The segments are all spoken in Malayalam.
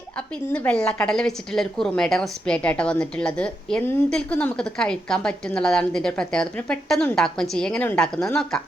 ഹായ് അപ്പം ഇന്ന് വെള്ളക്കടല വെച്ചിട്ടുള്ള ഒരു കുറുമയുടെ റെസിപ്പി ആയിട്ടാണ് വന്നിട്ടുള്ളത്. എന്തിൽക്കും നമുക്കത് കഴിക്കാൻ പറ്റും എന്നുള്ളതാണ് ഇതിന്റെ പ്രത്യേകത. പിന്നെ പെട്ടെന്ന് ഉണ്ടാക്കുകയും ചെയ്യും. എങ്ങനെ ഉണ്ടാക്കുന്നത് നോക്കാം.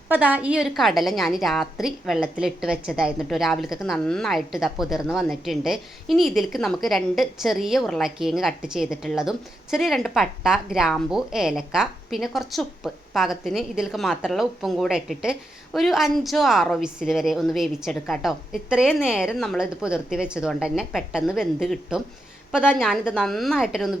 അപ്പോൾ അതാ ഈ ഒരു കടല ഞാൻ രാത്രി വെള്ളത്തിലിട്ട് വെച്ചതായിരുന്നു കേട്ടോ രാവിലേക്കൊക്കെ നന്നായിട്ട് ഇതാ പുതിർന്ന് വന്നിട്ടുണ്ട്. ഇനി ഇതിലേക്ക് നമുക്ക് രണ്ട് ചെറിയ ഉരുളക്കിഴങ്ങ് കട്ട് ചെയ്തിട്ടുള്ളതും ചെറിയ രണ്ട് പട്ട ഗ്രാമ്പു ഏലക്ക പിന്നെ കുറച്ച് ഉപ്പ്. പാകത്തിന് ഇതിലേക്ക് മാത്രമുള്ള ഉപ്പും കൂടെ ഇട്ടിട്ട് ഒരു അഞ്ചോ ആറോ വിസിൽ വരെ ഒന്ന് വേവിച്ചെടുക്കാം കേട്ടോ ഇത്രയും നേരം നമ്മൾ ഇത് പുതിർത്തി വെച്ചതുകൊണ്ട് തന്നെ പെട്ടെന്ന് വെന്ത് കിട്ടും. അപ്പോൾ അതാ ഞാനിത് നന്നായിട്ടൊന്ന്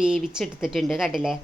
വേവിച്ചെടുത്തിട്ടുണ്ട് കണ്ടില്ലേ?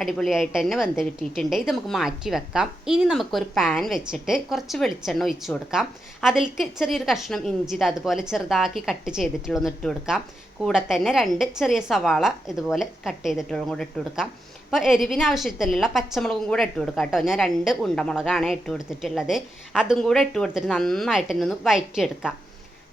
അടിപൊളിയായിട്ട് തന്നെ വെന്ത് കിട്ടിയിട്ടുണ്ട്. ഇത് നമുക്ക് മാറ്റി വെക്കാം. ഇനി നമുക്കൊരു പാൻ വെച്ചിട്ട് കുറച്ച് വെളിച്ചെണ്ണ ഒഴിച്ചു കൊടുക്കാം. അതിലേക്ക് ചെറിയൊരു കഷ്ണം ഇഞ്ചി അതുപോലെ ചെറുതാക്കി കട്ട് ചെയ്തിട്ടുള്ളൊന്ന് ഇട്ട് കൊടുക്കാം. കൂടെ തന്നെ രണ്ട് ചെറിയ സവാള ഇതുപോലെ കട്ട് ചെയ്തിട്ടുള്ള കൂടെ ഇട്ട് കൊടുക്കാം. അപ്പോൾ എരിവിന് ആവശ്യത്തിലുള്ള പച്ചമുളകും കൂടെ ഇട്ട് കൊടുക്കാം കേട്ടോ. ഞാൻ രണ്ട് ഉണ്ടമുളകാണ് ഇട്ട് കൊടുത്തിട്ടുള്ളത്. അതും കൂടെ ഇട്ട് കൊടുത്തിട്ട് നന്നായിട്ട് ഒന്ന് വയറ്റിയെടുക്കാം.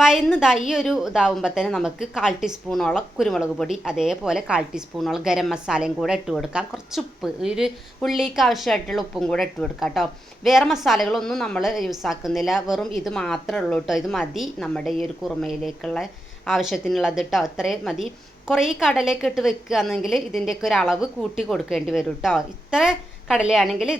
വയന്നതാ ഈ ഒരു ഇതാവുമ്പോൾ തന്നെ നമുക്ക് കാൽ ടീസ്പൂണോളം കുരുമുളക് പൊടി അതേപോലെ കാൽ ടീസ്പൂണോളം ഗരം മസാലയും കൂടെ ഇട്ട് കൊടുക്കാം. കുറച്ച് ഉപ്പ് ഒരു ഉള്ളിക്ക് ആവശ്യമായിട്ടുള്ള ഉപ്പും കൂടെ ഇട്ട് കൊടുക്കാം കേട്ടോ. വേറെ മസാലകളൊന്നും നമ്മൾ യൂസ് ആക്കുന്നില്ല. വെറും ഇത് മാത്രമേ ഉള്ളൂ കേട്ടോ. ഇത് മതി. നമ്മുടെ ഈ ഒരു കുറുമയിലേക്കുള്ള ആവശ്യത്തിനുള്ളത് കേട്ടോ. അത്രയും മതി. കുറേ കടലയൊക്കെ ഇട്ട് വെക്കുകയാണെങ്കിൽ ഇതിന്റെയൊക്കെ ഒരു അളവ് കൂട്ടി കൊടുക്കേണ്ടി വരും കേട്ടോ. ഇത്ര കടലയാണെങ്കിൽ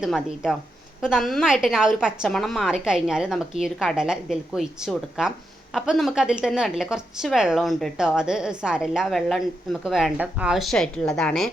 ഇത് മതി കേട്ടോ. അപ്പോൾ നന്നായിട്ട് ആ ഒരു പച്ചമണം മാറിക്കഴിഞ്ഞാൽ നമുക്ക് ഈ ഒരു കടല ഇതിലേക്ക് ഒഴിച്ചു കൊടുക്കാം. അപ്പം നമുക്ക് അതിൽ തന്നെ കണ്ടില്ലേ കുറച്ച് വെള്ളമുണ്ട് കേട്ടോ അത് സാരമില്ല വെള്ളം നമുക്ക് വേണ്ട ആവശ്യമായിട്ടുള്ളതാണ്.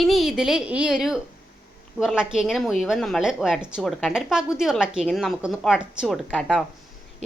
ഇനി ഇതിൽ ഈ ഒരു ഉരുളക്കിഴങ്ങിന് മുഴുവൻ നമ്മൾ ഉടച്ചു കൊടുക്കാണ്ട് ഒരു പകുതി ഉരുളക്കിഴങ്ങിന് നമുക്കൊന്ന് ഉടച്ചു കൊടുക്കാം കേട്ടോ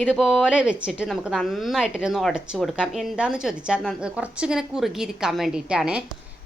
ഇതുപോലെ വെച്ചിട്ട് നമുക്ക് നന്നായിട്ടൊന്ന് ഉടച്ചു കൊടുക്കാം. എന്താണെന്ന് ചോദിച്ചാൽ കുറച്ചിങ്ങനെ കുറുകിയിരിക്കാൻ വേണ്ടിയിട്ടാണ്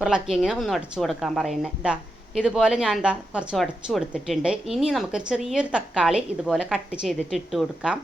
ഉരുളക്കിഴങ്ങിന് ഒന്ന് ഉടച്ചു കൊടുക്കാൻ പറയുന്നത്. ഇതാ ഇതുപോലെ ഞാൻ എന്താ കുറച്ച് ഉടച്ചു കൊടുത്തിട്ടുണ്ട്. ഇനി നമുക്കൊരു ചെറിയൊരു തക്കാളി ഇതുപോലെ കട്ട് ചെയ്തിട്ട് ഇട്ട് കൊടുക്കാം.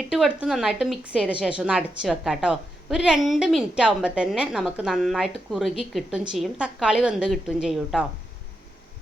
ഇട്ട് കൊടുത്ത് നന്നായിട്ട് മിക്സ് ചെയ്ത ശേഷം ഒന്ന് അടച്ച് വെക്കാം കേട്ടോ ഒരു രണ്ട് മിനിറ്റ് ആകുമ്പോൾ തന്നെ നമുക്ക് നന്നായിട്ട് കുറുകി കിട്ടും ചെയ്യും. തക്കാളി വെന്ത് കിട്ടും ചെയ്യും കേട്ടോ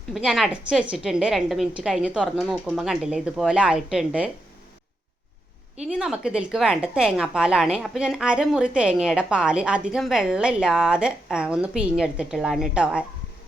അപ്പം ഞാൻ അടച്ച് വെച്ചിട്ടുണ്ട്. രണ്ട് മിനിറ്റ് കഴിഞ്ഞ് തുറന്ന് നോക്കുമ്പോൾ കണ്ടില്ലേ? ഇതുപോലെ ആയിട്ടുണ്ട്. ഇനി നമുക്ക് ഇതിൽക്ക് വേണ്ട തേങ്ങാപ്പാലാണ്. അപ്പോൾ ഞാൻ അരമുറി തേങ്ങയുടെ പാൽ അധികം വെള്ളമില്ലാതെ ഒന്ന് പിഴിഞ്ഞെടുത്തിട്ടുള്ളതാണ് കേട്ടോ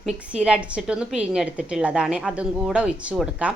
മിക്സിയിൽ അടിച്ചിട്ടൊന്ന് പിഴിഞ്ഞെടുത്തിട്ടുള്ളതാണ്. അതും കൂടെ ഒഴിച്ചു കൊടുക്കാം.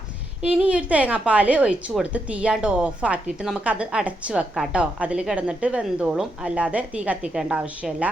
ഇനി ഈ ഒരു തേങ്ങാപ്പാൽ ഒഴിച്ചു കൊടുത്ത് തീയാണ്ട് ഓഫാക്കിയിട്ട് നമുക്കത് അടച്ചു വെക്കാം കേട്ടോ അതിൽ കിടന്നിട്ട് വെന്തോളും. അല്ലാതെ തീ കത്തിക്കേണ്ട ആവശ്യമില്ല.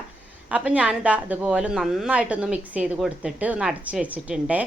അപ്പം ഞാനിതാ ഇതുപോലെ നന്നായിട്ടൊന്ന് മിക്സ് ചെയ്ത് കൊടുത്തിട്ട് ഒന്ന് അടച്ച് വെച്ചിട്ടുണ്ട്.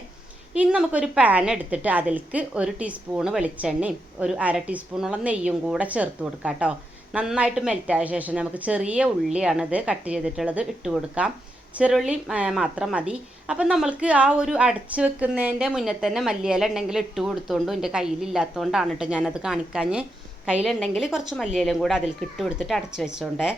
ഇനി നമുക്കൊരു പാൻ എടുത്തിട്ട് അതിലേക്ക് ഒരു ടീസ്പൂണ് വെളിച്ചെണ്ണയും ഒരു അര ടീസ്പൂണോളം നെയ്യും കൂടെ ചേർത്ത് കൊടുക്കാം കേട്ടോ നന്നായിട്ട് മെൽറ്റായ ശേഷം നമുക്ക് ചെറിയ ഉള്ളിയാണിത് കട്ട് ചെയ്തിട്ടുള്ളത് ഇട്ട് കൊടുക്കാം. ചെറുള്ളി മാത്രം മതി. അപ്പം നമ്മൾക്ക് ആ ഒരു അടച്ചു വെക്കുന്നതിന്റെ മുന്നേ തന്നെ മല്ലിയില ഉണ്ടെങ്കിൽ ഇട്ട് കൊടുത്തോണ്ടും എന്റെ കയ്യിലില്ലാത്തതുകൊണ്ടാണ് കേട്ടോ ഞാനത് കാണിക്കാഞ്ഞ്. കയ്യിലുണ്ടെങ്കിൽ കുറച്ച് മല്ലിയിലും കൂടെ അതിൽ ഇട്ട് കൊടുത്തിട്ട് അടച്ചു വെച്ചോണ്ടേ.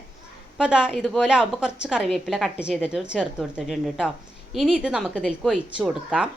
അപ്പോൾ അതാ ഇതുപോലെ ആകുമ്പോൾ കുറച്ച് കറിവേപ്പില കട്ട് ചെയ്തിട്ട് ചേർത്ത് കൊടുത്തിട്ടുണ്ട് കേട്ടോ ഇനി ഇത് നമുക്ക് ഇതിലേക്ക് ഒഴിച്ചു കൊടുക്കാം.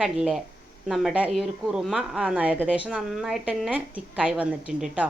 കണ്ടില്ലേ? നമ്മുടെ ഈ ഒരു കുറുമ ഏകദേശം നന്നായിട്ട് തന്നെ തിക്കായി വന്നിട്ടുണ്ട് കേട്ടോ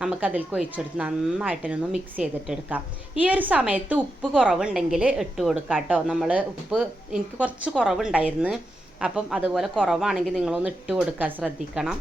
നമുക്കതിലേക്ക് ഒഴിച്ചെടുത്ത് നന്നായിട്ട് ഒന്ന് മിക്സ് ചെയ്തിട്ടെടുക്കാം. ഈ ഒരു സമയത്ത് ഉപ്പ് കുറവുണ്ടെങ്കിൽ ഇട്ട് കൊടുക്കാം കേട്ടോ നമ്മൾ ഉപ്പ് എനിക്ക് കുറച്ച് കുറവുണ്ടായിരുന്നു. അപ്പം അതുപോലെ കുറവാണെങ്കിൽ നിങ്ങളൊന്ന് ഇട്ട് കൊടുക്കാൻ ശ്രദ്ധിക്കണം.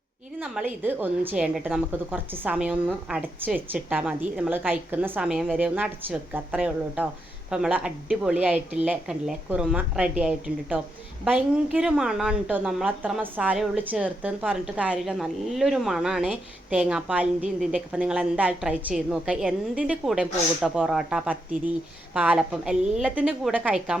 ഇനി നമ്മൾ ഇത് ഒന്നും ചെയ്യേണ്ടിട്ട് നമുക്കത് കുറച്ച് സമയം ഒന്ന് അടച്ച് വെച്ചിട്ടാൽ മതി. നമ്മൾ കഴിക്കുന്ന സമയം വരെ ഒന്ന് അടച്ച് വെക്കുക അത്രയേ ഉള്ളൂ കേട്ടോ അപ്പോൾ നമ്മൾ അടിപൊളിയായിട്ടുള്ള കണ്ടില്ലേ കുറുമ റെഡി ആയിട്ടുണ്ട് കേട്ടോ ഭയങ്കര മണമാണ് കേട്ടോ നമ്മൾ അത്ര മസാല ഉള്ളിൽ ചേർത്ത് എന്ന് പറഞ്ഞിട്ട് കാര്യമില്ല. നല്ലൊരു മണമാണ് തേങ്ങാപ്പാലിന്റെ ഇതിന്റെയൊക്കെ അപ്പോൾ നിങ്ങൾ എന്തായാലും ട്രൈ ചെയ്ത് നോക്കുക എന്തിന്റെ കൂടെയും പോകും കേട്ടോ പൊറോട്ട പത്തിരി പാലപ്പം. എല്ലാത്തിന്റെ കൂടെ കഴിക്കാൻ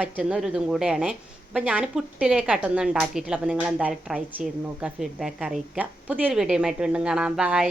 പറ്റുന്ന ഒരു ഇതും കൂടെയാണ്. അപ്പം ഞാൻ പുട്ടിലേക്കായിട്ടൊന്നും ഉണ്ടാക്കിയിട്ടില്ല അപ്പോൾ നിങ്ങൾ എന്തായാലും ട്രൈ ചെയ്ത് നോക്കുക ഫീഡ്ബാക്ക് അറിയിക്കുക. പുതിയൊരു വീഡിയോ ആയിട്ട് വീണ്ടും കാണാം. ബൈ